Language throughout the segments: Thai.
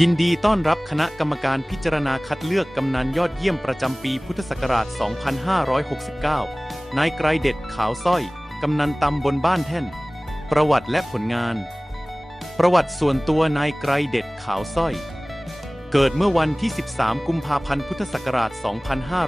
ยินดีต้อนรับคณะกรรมการพิจารณาคัดเลือกกำนันยอดเยี่ยมประจำปีพุทธศักราช 2569 นายไกรเด็ดขาวสร้อย กำนันตำบลบ้านแท่น ประวัติและผลงาน ประวัติส่วนตัวนายไกรเด็ดขาวสร้อย เกิดเมื่อวันที่ 13 กุมภาพันธ์ พุทธศักราช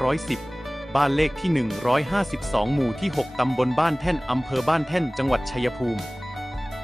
2510 บ้านเลขที่ 152 หมู่ที่ 6 ตำบลบ้านแท่น อำเภอบ้านแท่น จังหวัดชัยภูมิ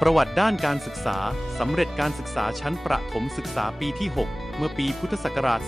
ประวัติด้านการศึกษา สำเร็จการศึกษาชั้นประถมศึกษาปีที่ 6 เมื่อปีพุทธศักราช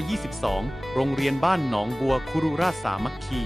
2522 โรงเรียนบ้านหนองบัวคุรุราชสามัคคี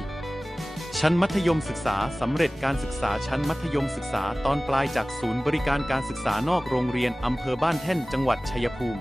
ชั้นมัธยมศึกษา สำเร็จการศึกษาชั้นมัธยมศึกษาตอนปลายจากศูนย์บริการการศึกษานอกโรงเรียน อำเภอบ้านแท่นจังหวัดชัยภูมิ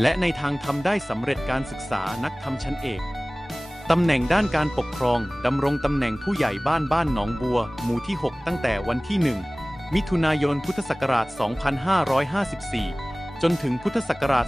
และในทางทำได้สำเร็จการศึกษานักธรรมชั้นเอกตำแหน่งด้านการปกครอง ดำรงตำแหน่งผู้ใหญ่บ้านบ้านหนองบัว หมู่ที่ 6 ตั้งแต่วันที่ 1 มิถุนายนพุทธศักราช 2554 จนถึงพุทธศักราช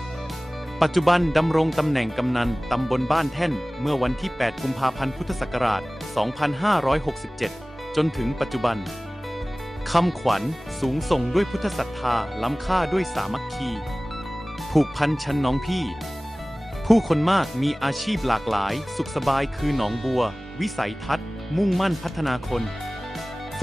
2567 ปัจจุบันดำรงตำแหน่งกำนันตำบลบ้านแท่นเมื่อวันที่ 8 กุมภาพันธ์พุทธศักราช 2567 จนถึงปัจจุบันคำขวัญสูงส่งด้วยพุทธศรัทธาล้ำค่าด้วยสามัคคี ผูกพันชั้นน้องพี่ ผู้คนมากมีอาชีพหลากหลาย สุขสบายคือหนองบัว วิสัยทัศน์ มุ่งมั่นพัฒนาคน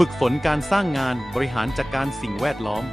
ฝึกฝนการสร้างงานบริหารจัดการสิ่งแวดล้อม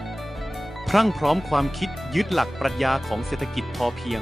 พรั่งพร้อมความคิดยึดหลักปรัชญาของเศรษฐกิจพอเพียง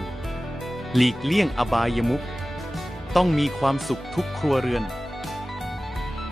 หลีกเลี่ยงอบายมุขต้องมีความสุขทุกครัวเรือน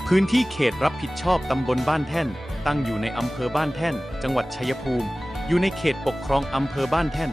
พื้นที่เขตรับผิดชอบตำบลบ้านแท่น ตั้งอยู่ในอำเภอบ้านแท่น จังหวัดชัยภูมิ อยู่ในเขตปกครองอำเภอบ้านแท่น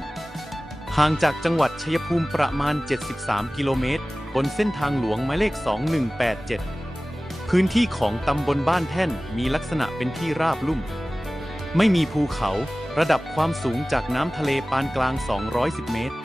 ห่างจากจังหวัดชัยภูมิประมาณ 73 กิโลเมตร บนเส้นทางหลวงหมายเลข 2187 พื้นที่ของตำบลบ้านแท่นมีลักษณะเป็นที่ราบลุ่ม ไม่มีภูเขาระดับความสูงจากน้ำทะเลปานกลาง 210 เมตร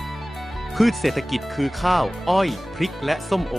พืชเศรษฐกิจคือข้าว อ้อย พริกและส้มโอ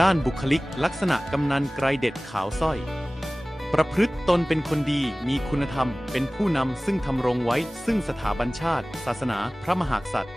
ด้านบุคลิกลักษณะกำนันไกรเด็ดขาวสร้อย ประพฤติตนเป็นคนดีมีคุณธรรม เป็นผู้นำซึ่งทำรงไว้ ซึ่งสถาบันชาติ ศาสนา พระมหากษัตริย์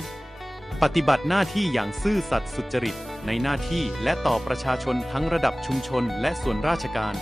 ปฏิบัติหน้าที่อย่างซื่อสัตย์สุจริต ในหน้าที่และต่อประชาชนทั้งระดับชุมชนและส่วนราชการ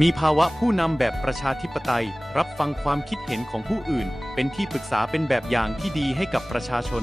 มีภาวะผู้นำแบบประชาธิปไตย รับฟังความคิดเห็นของผู้อื่น เป็นที่ปรึกษาเป็นแบบอย่างที่ดีให้กับประชาชน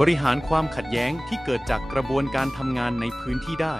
บริหารความขัดแย้งที่เกิดจากกระบวนการทำงานในพื้นที่ได้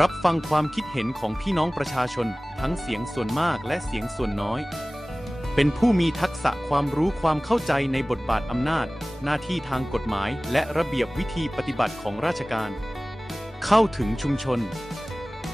รับฟังความคิดเห็นของพี่น้องประชาชน ทั้งเสียงส่วนมากและเสียงส่วนน้อย เป็นผู้มีทักษะความรู้ความเข้าใจในบทบาทอำนาจ หน้าที่ทางกฎหมาย และระเบียบวิธีปฏิบัติของราชการ เข้าถึงชุมชน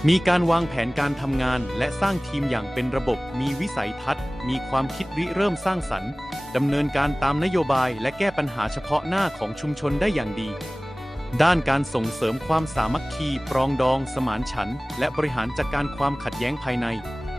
มีการวางแผนการทำงาน และสร้างทีมอย่างเป็นระบบ มีวิสัยทัศน์ มีความคิดริเริ่มสร้างสรรค์ดำเนินการตามนโยบาย และแก้ปัญหาเฉพาะหน้าของชุมชนได้อย่างดี ด้านการส่งเสริมความสามัคคี ปรองดอง สมานฉันท์และบริหารจัดการความขัดแย้งภายใน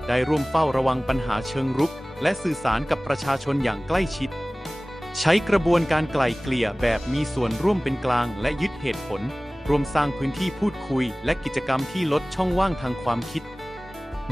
ได้ร่วมเฝ้าระวังปัญหาเชิงรุก และสื่อสารกับประชาชนอย่างใกล้ชิด ใช้กระบวนการไกล่เกลี่ยแบบมีส่วนร่วมเป็นกลางและยึดเหตุผล รวมสร้างพื้นที่พูดคุย และกิจกรรมที่ลดช่องว่างทางความคิด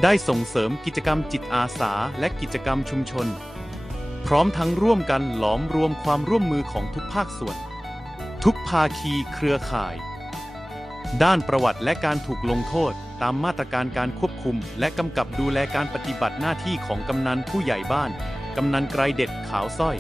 ได้ส่งเสริมกิจกรรมจิตอาสาและกิจกรรมชุมชน พร้อมทั้งร่วมกันหลอมรวมความร่วมมือของทุกภาคส่วน ทุกภาคีเครือข่าย ด้านประวัติและการถูกลงโทษ ตามมาตรการการควบคุม และกำกับดูแลการปฏิบัติหน้าที่ของกำนันผู้ใหญ่บ้าน กำนันไกรเด็ดขาวสร้อย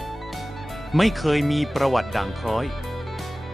ไม่เคยมีประวัติด่างพร้อย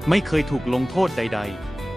ไม่เคยถูกลงโทษใด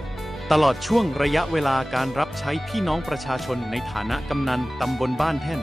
ๆ ตลอดช่วงระยะเวลาการรับใช้พี่น้องประชาชนในฐานะกำนันตำบลบ้านแท่น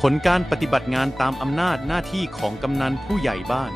ผลการปฏิบัติงานตามอำนาจหน้าที่ของกำนันผู้ใหญ่บ้าน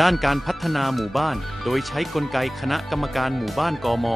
ด้านการพัฒนาหมู่บ้าน โดยใช้กลไกคณะกรรมการหมู่บ้านกม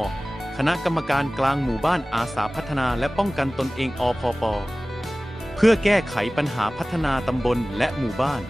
คณะกรรมการกลางหมู่บ้านอาสาพัฒนาและป้องกันตนเองอพป เพื่อแก้ไขปัญหาพัฒนาตำบลและหมู่บ้าน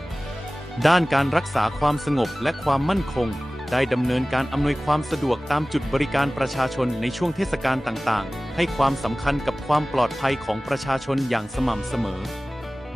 ด้านการรักษาความสงบและความมั่นคง ได้ดำเนินการอำนวยความสะดวกตามจุดบริการประชาชนในช่วงเทศกาลต่างๆ ให้ความสำคัญกับความปลอดภัยของประชาชนอย่างสม่ำเสมอ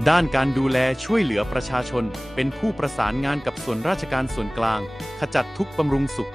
ด้านการดูแลช่วยเหลือประชาชน เป็นผู้ประสานงานกับส่วนราชการส่วนกลาง ขจัดทุกบำรุงสุข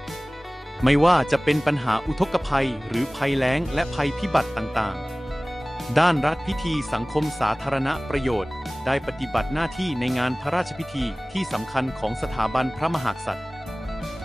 ไม่ว่าจะเป็นปัญหาอุทกภัยหรือภัยแล้งและภัยพิบัติต่างๆ ด้านรัฐพิธีสังคมสาธารณประโยชน์ ได้ปฏิบัติหน้าที่ในงานพระราชพิธีที่สำคัญของสถาบันพระมหากษัตริย์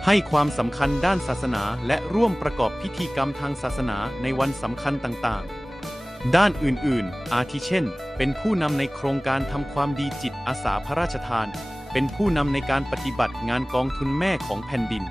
ให้ความสำคัญด้านศาสนาและร่วมประกอบพิธีกรรมทางศาสนาในวันสำคัญต่างๆ ด้านอื่นๆ อาทิเช่น เป็นผู้นำในโครงการทำความดีจิตอาสาพระราชทาน เป็นผู้นำในการปฏิบัติงานกองทุนแม่ของแผ่นดิน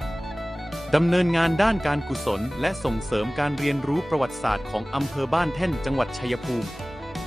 ดำเนินงานด้านการกุศล และส่งเสริมการเรียนรู้ประวัติศาสตร์ของอำเภอบ้านแท่นจังหวัดชัยภูมิ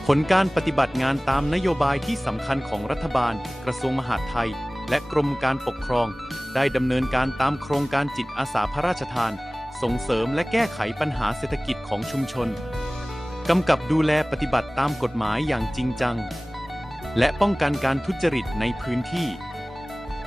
ผลการปฏิบัติงานตามนโยบายที่สำคัญของรัฐบาล กระทรวงมหาดไทย และกรมการปกครอง ได้ดำเนินการตามโครงการจิตอาสาพระราชทาน ส่งเสริมและแก้ไขปัญหาเศรษฐกิจของชุมชนกำกับดูแลปฏิบัติตามกฎหมายอย่างจริงจัง และป้องกันการทุจริตในพื้นที่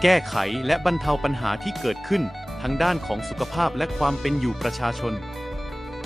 แก้ไขและบรรเทาปัญหาที่เกิดขึ้น ทั้งด้านของสุขภาพและความเป็นอยู่ประชาชน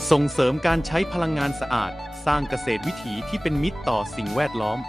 ส่งเสริมการใช้พลังงานสะอาด สร้างเกษตรวิถีที่เป็นมิตรต่อสิ่งแวดล้อม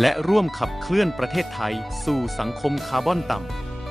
และร่วมขับเคลื่อนประเทศไทย สู่สังคมคาร์บอนต่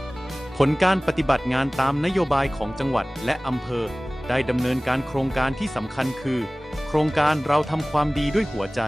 ำ ผลการปฏิบัติงานตามนโยบายของจังหวัดและอำเภอ ได้ดำเนินการโครงการที่สำคัญคือ โครงการเราทำความดีด้วยหัวใจ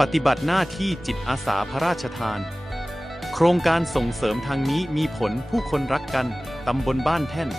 ปฏิบัติหน้าที่จิตอาสาพระราชทานโครงการส่งเสริมทางนี้มีผลผู้คนรักกัน ตำบลบ้านแท่น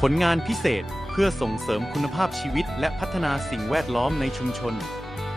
ผลงานพิเศษเพื่อส่งเสริมคุณภาพชีวิต และพัฒนาสิ่งแวดล้อมในชุมชน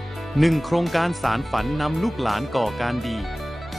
1. โครงการสารฝันนำลูกหลานก่อการดี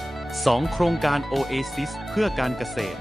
2. โครงการ Oasis เพื่อการเกษตร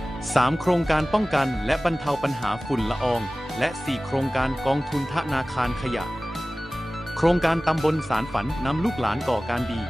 3. โครงการป้องกันและบรรเทาปัญหาฝุ่นละออง และ 4 โครงการกองทุนธนาคารขยะ โครงการตำบลสารฝันนำลูกหลานก่อการดี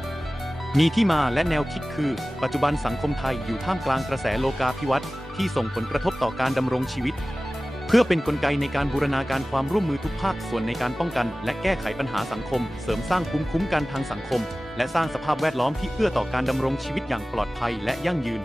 มีที่มาและแนวคิดคือ ปัจจุบันสังคมไทยอยู่ท่ามกลางกระแสโลกาภิวัตน์ ที่ส่งผลกระทบต่อการดำรงชีวิต เพื่อเป็นนกลไกในการบูรณาการความร่วมมือทุกภาคส่วนในการป้องกัน และแก้ไขปัญหาสังคม เสริมสร้างภูมิคุ้มกันทางสังคม และสร้างสภาพแวดล้อมที่เอื้อต่อการดำรงชีวิตอย่างปลอดภัยและยั่งยืน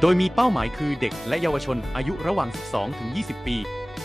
โดยมีเป้าหมายคือเด็กและเยาวชนอายุระหว่าง 12ถึง20 ปี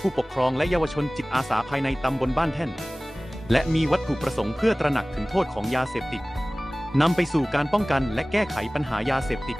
ผู้ปกครองและเยาวชนจิตอาสาภายในตำบลบ้านแท่นและมีวัตถุประสงค์เพื่อตระหนักถึงโทษของยาเสพติดนำไปสู่การป้องกันและแก้ไขปัญหายาเสพติด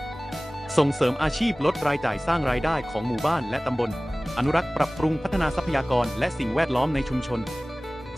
ส่งเสริมอาชีพลดรายจ่ายสร้างรายได้ของหมู่บ้านและตำบล อนุรักษ์ปรับปรุงพัฒนาทรัพยากรและสิ่งแวดล้อมในชุมชน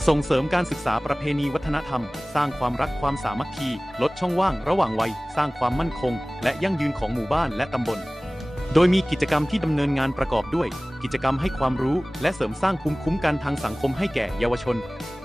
ส่งเสริมการศึกษาประเพณีวัฒนธรรม สร้างความรักความสามัคคี ลดช่องว่างระหว่างวัย สร้างความมั่นคง และยั่งยืนของหมู่บ้านและตำบล โดยมีกิจกรรมที่ดำเนินงานประกอบด้วย กิจกรรมให้ความรู้และเสริมสร้างภูมิคุ้มกันทางสังคมให้แก่เยาวชน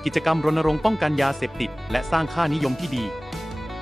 กิจกรรมรณรงค์ป้องกันยาเสพติด และสร้างค่านิยมที่ดี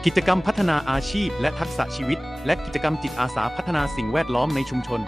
กิจกรรมพัฒนาอาชีพและทักษะชีวิต และกิจกรรมจิตอาสาพัฒนาสิ่งแวดล้อมในชุมชน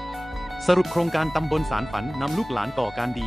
สรุปโครงการตำบลสารฝันนำลูกหลานก่อการดี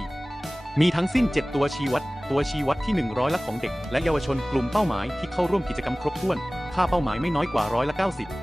มีทั้งสิ้น 7 ตัวชี้วัด ตัวชี้วัดที่ 100ละของเด็ก และเยาวชนกลุ่มเป้าหมายที่เข้าร่วมกิจกรรมครบถ้วน ค่าเป้าหมายไม่น้อยกว่าร้อยละ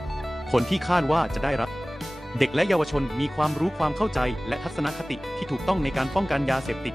90 ผลที่คาดว่าจะได้รับ เด็กและเยาวชนมีความรู้ความเข้าใจ และทัศนคติที่ถูกต้องในการป้องกันยาเสพติด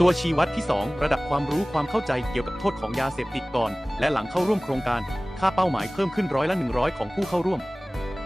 ตัวชี้วัดที่ 2 ระดับความรู้ความเข้าใจเกี่ยวกับโทษของยาเสพติดก่อน และหลังเข้าร่วมโครงการ ค่าเป้าหมายเพิ่มขึ้นร้อยละ 100 ของผู้เข้าร่วม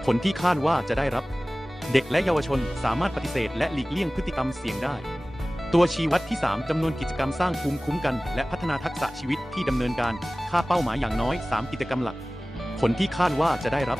ผลที่คาดว่าจะได้รับ เด็กและเยาวชนสามารถปฏิเสธและหลีกเลี่ยงพฤติกรรมเสี่ยงได้ ตัวชี้วัดที่ 3 จำนวนกิจกรรมสร้างภูมิคุ้มกัน และพัฒนาทักษะชีวิตที่ดำเนินการค่าเป้าหมายอย่างน้อย 3 กิจกรรมหลัก ผลที่คาดว่าจะได้รับ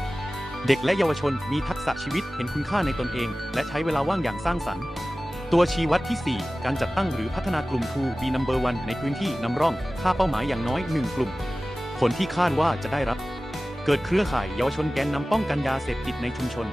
เด็กและเยาวชนมีทักษะชีวิตเห็นคุณค่าในตนเอง และใช้เวลาว่างอย่างสร้างสรรค์ตัวชี้วัดที่ 4 การจัดตั้งหรือพัฒนากลุ่ม2 B number 1ในพื้นที่นำร่อง ค่าเป้าหมายอย่างน้อย 1 กลุ่ม ลที่คาดว่าจะได้รับ เกิดเครือข่ายเยาวชนแกนนำป้องกันยาเสพติดในชุมชน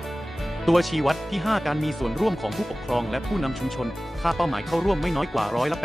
ตัวชี้วัดที่ 5 การมีส่วนร่วมของผู้ปกครองและผู้นำชุมชน ค่าเป้าหมายเข้าร่วมไม่น้อยกว่าร้อยละ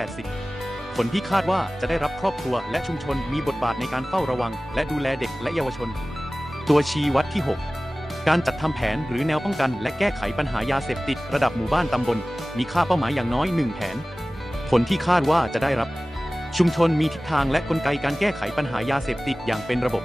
80 ผลที่คาดว่าจะได้รับครอบครัวและชุมชนมีบทบาทในการเฝ้าระวัง และดูแลเด็กและเยาวชน ตัวชี้วัดที่ 6 การจัดทำแผนหรือแนวป้องกัน และแก้ไขปัญหายาเสพติดระดับหมู่บ้านตำบล มีค่าเป้าหมายอย่างน้อย 1 แผน ผลที่คาดว่าจะได้รับ ชุมชนมีทิศทางและกลไกการแก้ไขปัญหายาเสพติดอย่างเป็นระบบ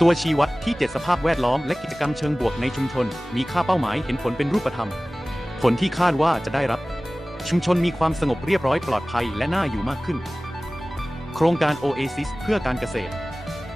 ตัวชี้วัดที่ 7 สภาพแวดล้อมและกิจกรรมเชิงบวกในชุมชน มีค่าเป้าหมายเห็นผลเป็นรูปธรรม ผลที่คาดว่าจะได้รับ ชุมชนมีความสงบเรียบร้อยปลอดภัยและน่าอยู่มากขึ้น โครงการ Oasis เพื่อการเกษตร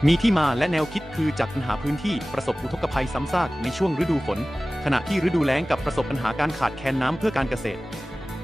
มีที่มาและแนวคิดคือจากปัญหาพื้นที่ประสบอุทกภัยซ้ำซากในช่วงฤดูฝน ขณะที่ฤดูแล้งกับประสบปัญหาการขาดแคลนน้ำเพื่อการเกษตร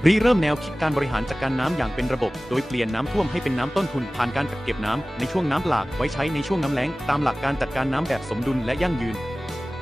ริเริ่มแนวคิดการบริหารจัดการน้ำอย่างเป็นระบบ โดยเปลี่ยนน้ำท่วมให้เป็นน้ำต้นทุนผ่านการกักเก็บน้ำในช่วงน้ำหลากไว้ใช้ในช่วงน้ำแล้ง ตามหลักการจัดการน้ำแบบสมดุลและยั่งยืน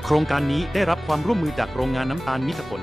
โครงการนี้ได้รับความร่วมมือจากโรงงานน้ำตาลมิตรผล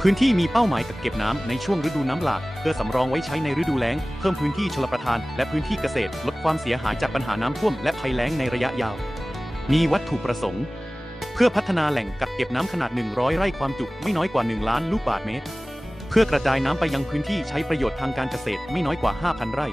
พื้นที่มีเป้าหมายกักเก็บน้ำในช่วงฤดูน้ำหลากเพื่อสำรองไว้ใช้ในฤดูแล้ง เพิ่มพื้นที่ชลประทาน และพื้นที่เกษตร ลดความเสียหายจากปัญหาน้ำท่วมและภัยแล้งในระยะยาว มีวัตถุประสงค์ เพื่อพัฒนาแหล่งกักเก็บน้ำขนาด 100 ไร่ความจุไม่น้อยกว่า 1 ล้านลูกบาศก์เมตร เพื่อกระจายน้ำไปยังพื้นที่ใช้ประโยชน์ทางการเกษตรไม่น้อยกว่า 5,000 ไร่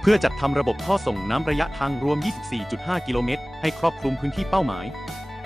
เพื่อจัดทำระบบท่อส่งน้ำระยะทางรวม 24.5 กิโลเมตร ให้ครอบคลุมพื้นที่เป้าหมาย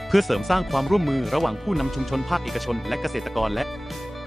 เพื่อเสริมสร้างความร่วมมือระหว่างผู้นำชุมชนภาคเอกชนและเกษตรกรและ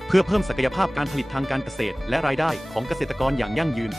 เพื่อเพิ่มศักยภาพการผลิตทางการเกษตร และรายได้ของเกษตรกรอย่างยั่งยืน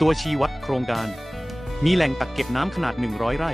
ตัวชี้วัดโครงการ มีแหล่งตักเก็บน้ำขนาด 100 ไร่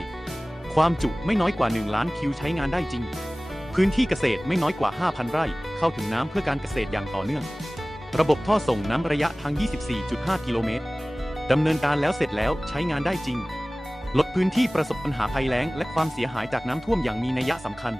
ความจุไม่น้อยกว่า 1 ล้านคิวใช้งานได้จริง พื้นที่เกษตรไม่น้อยกว่า 5,000 ไร่ เข้าถึงน้ำเพื่อการเกษตรอย่างต่อเนื่อง ระบบท่อส่งน้ำระยะทาง 24.5 กิโลเมตรดำเนินการแล้วเสร็จแล้วใช้งานได้จริง ลดพื้นที่ประสบปัญหาภัยแล้ง และความเสียหายจากน้ำท่วมอย่างมีนัยสำคัญ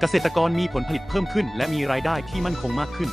เกษตรกรมีผลผลิตเพิ่มขึ้น และมีรายได้ที่มั่นคงมากขึ้น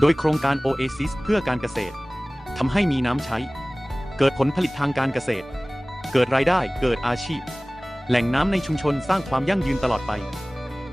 โดยโครงการ Oasis เพื่อการเกษตรทำให้มีน้ำใช้ เกิดผลผลิตทางการเกษตร เกิดรายได้ เกิดอาชีพ แหล่งน้ำในชุมชนสร้างความยั่งยืนตลอดไป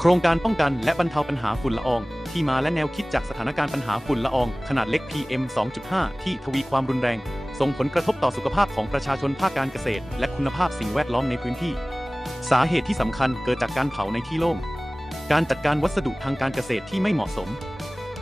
ครงการป้องกันและบรรเทาปัญหาฝุ่นละออง ที่มาและแนวคิดจากสถานการณ์ปัญหาฝุ่นละออง ขนาดเล็ก PM 2.5 ที่ทวีความรุนแรง ส่งผลกระทบต่อสุขภาพของประชาชนภาคการเกษตร และคุณภาพสิ่งแวดล้อมในพื้นที่ สาเหตุที่สำคัญเกิดจากการเผาในที่โล่ง การจัดการวัสดุทางการเกษตรที่ไม่เหมาะสม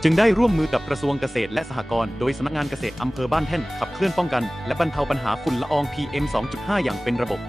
จึงได้ร่วมมือกับกระทรวงเกษตรและสหกรณ์โดยสำนักงานเกษตรอำเภอบ้านแท่นขับเคลื่อนป้องกัน และบรรเทาปัญหาฝุ่นละออง PM 2.5 อย่างเป็นระบบ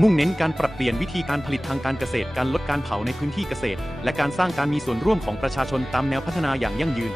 มุ่งเน้นการปรับเปลี่ยนวิธีการผลิตทางการเกษตร การลดการเผาในพื้นที่เกษตร และการสร้างการมีส่วนร่วมของประชาชนตามแนวพัฒนาอย่างยั่งยืน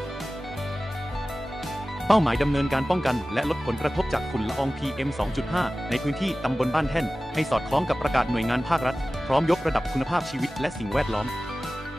เป้าหมายดำเนินการป้องกัน และลดผลกระทบจากฝุ่นละออง PM 2.5 ในพื้นที่ตำบลบ้านแท่น ให้สอดคล้องกับประกาศหน่วยงานภาครัฐ พร้อมยกระดับคุณภาพชีวิตและสิ่งแวดล้อม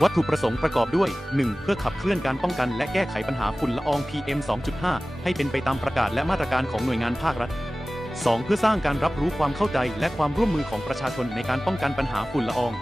วัตถุประสงค์ประกอบด้วย 1. เพื่อขับเคลื่อนการป้องกันและแก้ไขปัญหาฝุ่นละออง PM 2.5 ให้เป็นไปตามประกาศและมาตรการของหน่วยงานภาครัฐ 2. เพื่อสร้างการรับรู้ความเข้าใจและความร่วมมือของประชาชนในการป้องกันปัญหาฝุ่นละออง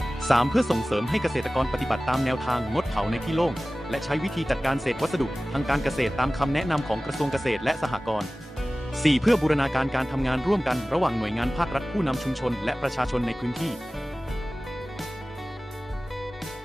3. เพื่อส่งเสริมให้เกษตรกรปฏิบัติตามแนวทางงดเผาในที่โล่ง และใช้วิธีจัดการเศษวัสดุทางการเกษตรตามคำแนะนำของกระทรวงเกษตรและสหกรณ์ 4. เพื่อบูรณาการการทำงานร่วมกันระหว่างหน่วยงานภาครัฐผู้นำชุมชน และประชาชนในพื้นที่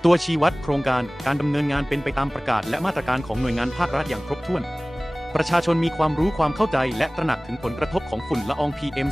ตัวชี้วัดโครงการการดำเนินงานเป็นไปตามประกาศ และมาตรการของหน่วยงานภาครัฐอย่างครบถ้วน ประชาชนมีความรู้ความเข้าใจและตระหนักถึงผลกระทบของฝุ่นละออง PM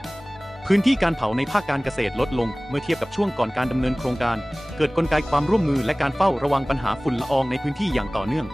2.5 พื้นที่การเผาในภาคการเกษตรลดลงเมื่อเทียบกับช่วงก่อนการดำเนินโครงการ เกิดกลไกความร่วมมือและการเฝ้าระวังปัญหาฝุ่นละอองในพื้นที่อย่างต่อเนื่อง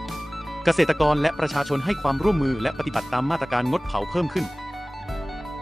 เกษตรกรและประชาชนให้ความร่วมมือและปฏิบัติตามมาตรการงดเผาเพิ่มขึ้น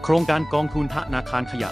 โครงการกองทุนธนาคารขยะ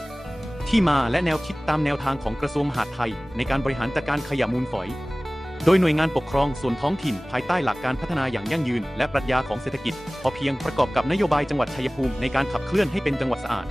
ที่มาและแนวคิดตามแนวทางของกระทรวงมหาดไทย ในการบริหารจัดการขยะมูลฝอย โดยหน่วยงานปกครองส่วนท้องถิ่นภายใต้หลักการพัฒนาอย่างยั่งยืน และปรัชญาของเศรษฐกิจ พอเพียงประกอบกับนโยบายจังหวัดชัยภูมิในการขับเคลื่อนให้เป็นจังหวัดสะอาด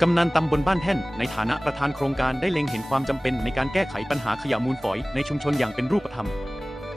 กำนันตำบลบ้านแท่น ในฐานะประธานโครงการได้เล็งเห็นความจำเป็นในการแก้ไขปัญหาขยะมูลฝอยในชุมชนอย่างเป็นรูปธรรม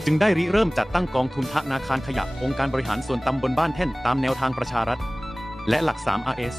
จึงได้ริเริ่มจัดตั้งกองทุนธนาคารขยะองค์การบริหารส่วนตำบลบ้านแท่นตามแนวทางประชารัฐ และหลัก 3 RS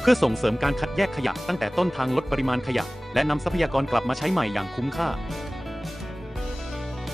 เพื่อส่งเสริมการคัดแยกขยะตั้งแต่ต้นทางลดปริมาณขยะ และนำทรัพยากรกลับมาใช้ใหม่อย่างคุ้มค่า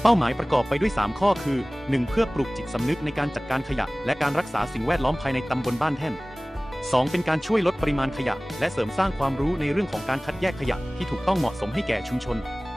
เป้าหมายประกอบไปด้วย 3 ข้อคือ 1. เพื่อปลุกจิตสำนึกในการจัดการขยะ และการรักษาสิ่งแวดล้อมภายในตำบลบ้านแท่น 2. เป็นการช่วยลดปริมาณขยะ และเสริมสร้างความรู้ในเรื่องของการคัดแยกขยะที่ถูกต้องเหมาะสมให้แก่ชุมชน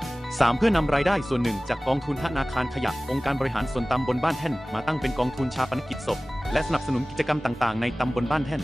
3. เพื่อนำรายได้ส่วนหนึ่งจากกองทุนธนาคารขยะ องค์การบริหารส่วนตำบลบ้านแท่น มาตั้งเป็นกองทุนชาปนกิจศพ และสนับสนุนกิจกรรมต่างๆ ในตำบลบ้านแท่น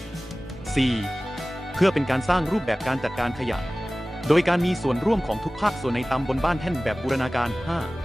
4. เพื่อเป็นการสร้างรูปแบบการจัดการขยะ โดยการมีส่วนร่วมของทุกภาคส่วนในตำบลบ้านแท่นแบบบูรณาการ 5.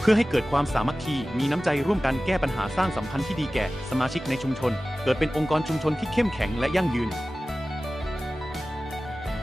เพื่อให้เกิดความสามัคคี มีน้ำใจร่วมกันแก้ปัญหาสร้างสัมพันธ์ที่ดีแก่สมาชิกในชุมชน เกิดเป็นองค์กรชุมชนที่เข้มแข็งและยั่งยืน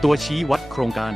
ตัวชี้วัดโครงการ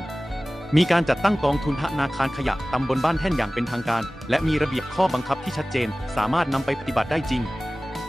มีการจัดตั้งกองทุนธนาคารขยะตำบลบ้านแท่นอย่างเป็นทางการ และมีระเบียบข้อบังคับที่ชัดเจน สามารถนำไปปฏิบัติได้จริง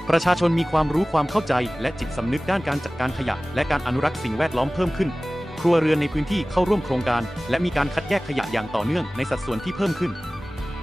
ประชาชนมีความรู้ความเข้าใจ และจิตสำนึกด้านการจัดการขยะ และการอนุรักษ์สิ่งแวดล้อมเพิ่มขึ้น ครัวเรือนในพื้นที่เข้าร่วมโครงการ และมีการคัดแยกขยะอย่างต่อเนื่องในสัดส่วนที่เพิ่มขึ้น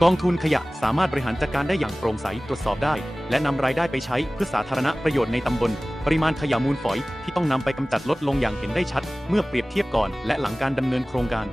กองทุนขยะสามารถบริหารจัดการได้อย่างโปร่งใสตรวจสอบได้ และนำรายได้ไปใช้เพื่อสาธารณประโยชน์ในตำบล ปริมาณขยะมูลฝอยที่ต้องนำไปกำจัดลดลงอย่างเห็นได้ชัด เมื่อเปรียบเทียบก่อนและหลังการดำเนินโครงการ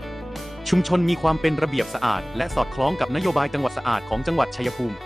ชุมชนมีความเป็นระเบียบสะอาด และสอดคล้องกับนโยบายจังหวัดสะอาดของจังหวัดชัยภูมิ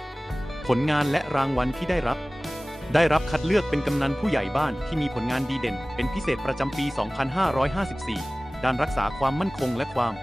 ผลงานและรางวัลที่ได้รับ ได้รับคัดเลือกเป็นกำนันผู้ใหญ่บ้านที่มีผลงานดีเด่น เป็นพิเศษประจำปี 2554 ด้านรักษาความมั่นคงและความ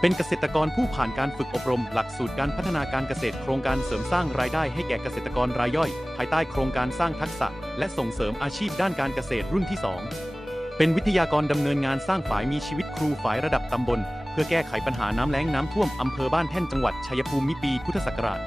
เป็นเกษตรกรผู้ผ่านการฝึกอบรม หลักสูตรการพัฒนาการเกษตรโครงการเสริมสร้างรายได้ให้แก่เกษตรกรรายย่อย ภายใต้โครงการสร้างทักษะ และส่งเสริมอาชีพด้านการเกษตรรุ่นที่ 2 เป็นวิทยากรดำเนินงานสร้างฝ่ายมีชีวิตครูฝ่ายระดับตำบล เพื่อแก้ไขปัญหาน้ำแล้งน้ำท่วมอำเภอบ้านแท่นจังหวัดชัยภูมิปีพุทธศักราช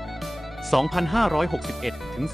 2561 ถึง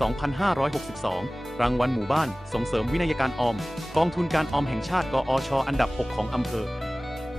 2562 รางวัลหมู่บ้านส่งเสริมวินัยการออม กองทุนการออมแห่งชาติกอชอันดับ 6 ของอำเภอ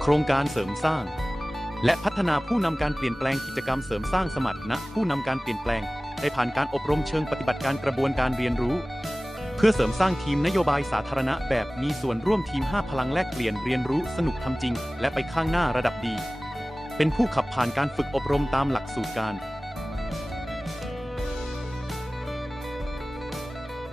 โครงการเสริมสร้าง และพัฒนาผู้นำการเปลี่ยนแปลงกิจกรรมเสริมสร้างสมรรถนะผู้นำการเปลี่ยนแปลงได้ผ่านการอบรมเชิงปฏิบัติการกระบวนการเรียนรู้ เพื่อเสริมสร้างทีมนโยบายสาธารณะแบบมีส่วนร่วมทีม 5 พลังแลกเปลี่ยนเรียนรู้สนุกทำจริง และไปข้างหน้าระดับดี เป็นผู้ขับผ่านการฝึกอบรมตามหลักสูตรการ